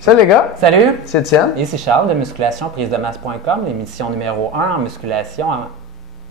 Salut les gars, Salut, c'est Étienne. ici Charles de musculationprise-de-masse.com, l'émission numéro 1 en musculation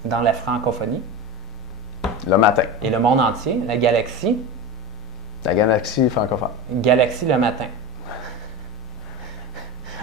dans la francophonie Le matin. et le monde entier, la galaxie. La galaxie francophone. Galaxie le matin.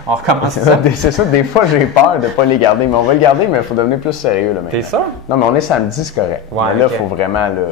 On recommence ça. c'est ça, des fois j'ai peur de ne pas les garder, mais on va les garder, mais il faut devenir plus sérieux là, maintenant. T'es sûr? Non, mais on est samedi, c'est correct. Ouais, mais là, il faut vraiment, là,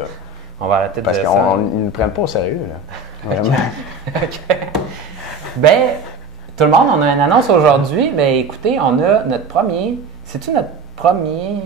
On va arrêter de parce qu'ils ne nous prennent pas au sérieux. Là. Vraiment. OK. Ben, tout le monde, on a une annonce aujourd'hui. Ben, écoutez, on a notre premier. C'est-tu notre premier?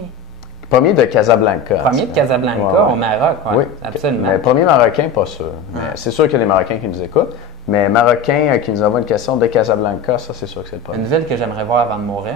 Premier de Casablanca. Premier de. Casablanca Ouais, au Maroc? ouais, Oui, Absolument. Mais premier Marocain, pas sûr. Ouais. C'est sûr qu'il y a des Marocains qui nous écoutent. Mais Marocain euh, qui nous envoie une question de Casablanca, ça, c'est sûr que c'est le premier. Une ville que j'aimerais voir avant de mourir.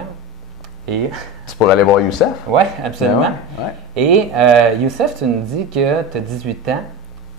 Et. Tu pourrais aller voir Youssef. Oui, absolument. Ben. Et euh, Youssef, tu nous dis que tu as 18 ans,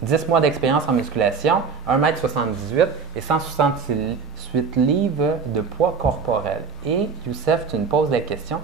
10 mois d'expérience en musculation, 1m78 et 168 livres de poids corporel. Et Youssef, tu nous poses la question.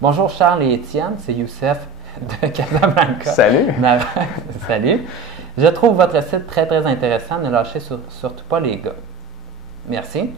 Bonjour Charles et Étienne, c'est Youssef de Casablanca. Salut. Salut. Je trouve votre site très très intéressant. Ne lâchez sur- surtout pas les gars. Merci.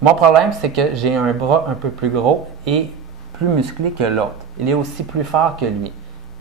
Mon problème, c'est que j'ai un bras un peu plus gros et plus musclé que l'autre. Il est aussi plus fort que lui.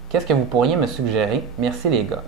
Qu'est-ce que vous pourriez me suggérer? Merci les gars.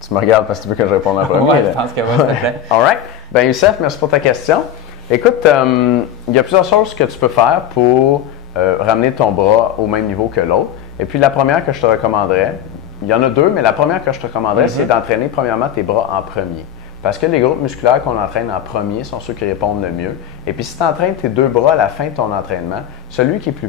Tu me regardes parce que tu veux que je réponde en premier. Ouais, je pense que oui, s'il te plaît. All right. Ben Youssef, merci pour ta question. Écoute, euh, il y a plusieurs choses que tu peux faire pour euh, ramener ton bras au même niveau que l'autre. Et puis la première que je te recommanderais, il y en a deux, mais la première que je te recommanderais, c'est d'entraîner premièrement tes bras en premier. Parce que les groupes musculaires qu'on entraîne en premier sont ceux qui répondent le mieux. Et puis si tu entraînes tes deux bras à la fin de ton entraînement, celui qui est plus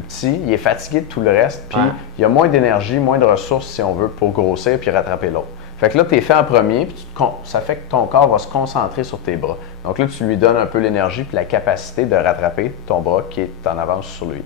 petit, il est fatigué de tout le reste, puis Ouais. il y a moins d'énergie, moins de ressources, si on veut, pour grossir puis rattraper l'autre. Fait que là, tu es fait en premier, puis ça fait que ton corps va se concentrer sur tes bras. Donc là, tu lui donnes un peu l'énergie puis la capacité de rattraper ton bras qui est en avance sur lui.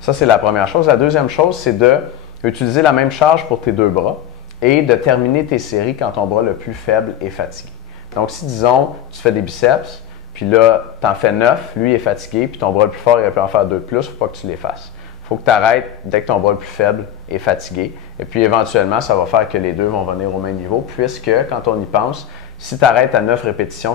Ça, c'est la première chose. La deuxième chose, c'est de utiliser la même charge pour tes deux bras et de terminer tes séries quand ton bras le plus faible est fatigué. Donc, si, disons, tu fais des biceps, puis là, tu en fais neuf, lui est fatigué, puis ton bras le plus fort, il aurait pu en faire deux de plus, il ne faut pas que tu les fasses. Faut que tu arrêtes dès que ton bras le plus faible est fatigué. Et puis, éventuellement, ça va faire que les deux vont venir au même niveau, puisque, quand on y pense, si tu arrêtes à neuf répétitions,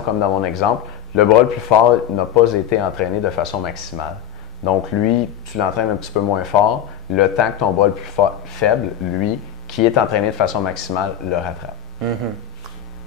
comme dans mon exemple, le bras le plus fort n'a pas été entraîné de façon maximale. Donc, lui, tu l'entraînes un petit peu moins fort. Le temps que ton bras le plus faible, lui, qui est entraîné de façon maximale, le rattrape.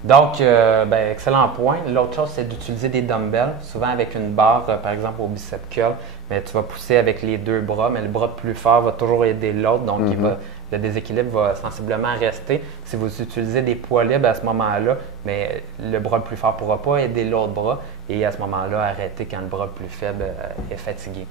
Donc, euh, ben, excellent point. L'autre chose, c'est d'utiliser des dumbbells, souvent avec une barre, euh, par exemple au bicep curl, mais tu vas pousser avec les deux bras, mais le bras plus fort va toujours aider l'autre, donc il va- le déséquilibre va sensiblement rester. Si vous utilisez des poids libres à ce moment-là, mais le bras le plus fort ne pourra pas aider l'autre bras, et à ce moment-là, arrêtez quand le bras plus faible euh, est fatigué.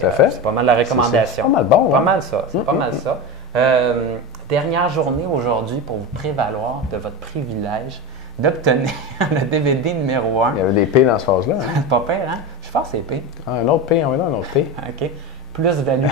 Tout à fait. C'est pas mal la recommandation. C'est pas mal bon, Pas hein? mal ça. C'est pas mal ça. Euh, dernière journée aujourd'hui pour vous prévaloir de votre privilège d'obtenir le DVD numéro 1. Il y avait des P dans ce phase-là. hein? C'est pas pire, hein? Je suis fort CP. Ah, un autre P, on va là, un autre P. OK. Plus-value.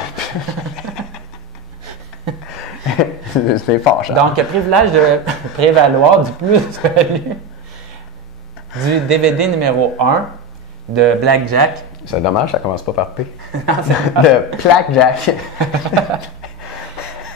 c'est fort. Donc, privilège de prévaloir du plus-value du DVD numéro 1 de Blackjack. C'est dommage, ça commence pas par P. Le plaque Jack.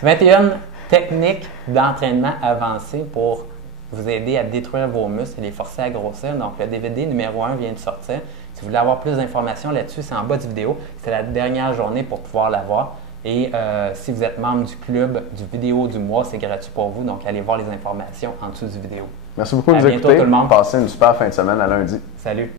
21 techniques d'entraînement avancées pour vous aider à détruire vos muscles et les forcer à grossir. Donc, le DVD numéro 1 vient de sortir. Si vous voulez avoir plus d'informations là-dessus, c'est en bas de vidéo. C'est la dernière journée pour pouvoir l'avoir. Et euh, si vous êtes membre du club du vidéo du mois, c'est gratuit pour vous. Donc, allez voir les informations en dessous du vidéo. Merci beaucoup de À nous bientôt, écouter. tout le monde. Passez une super fin de semaine à lundi. Salut!